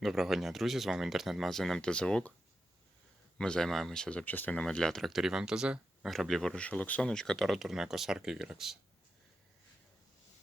Доброго дня, друзі! З вами інтернет-магазин МТЗ-ОК. Ми займаємося запчастинами для тракторів МТЗ, граблі ворошилок сонечка та роторної косарки Вірекс.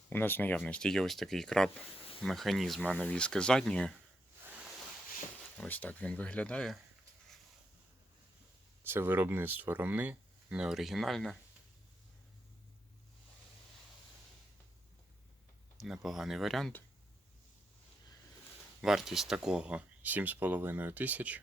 У нас в наявності є ось такий краб механізма навіски задньої. Ось так він виглядає. Це виробництво ромни, не оригінальне. Непоганий варіант. Вартість такого 7,5 тисяч.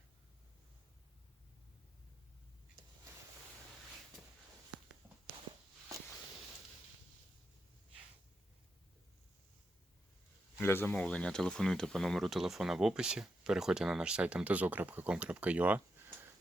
Для замовлення телефонуйте по номеру телефона в описі. Переходьте на наш сайт mtzo.com.ua.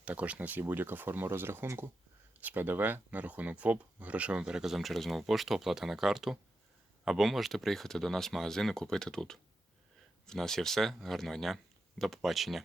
Також у нас є будь-яка форма розрахунку з ПДВ на рахунок ФОП, грошовим переказом через нову пошту, оплата на карту. Або можете приїхати до нас в магазин і купити тут. В нас є все. Гарного дня. До побачення.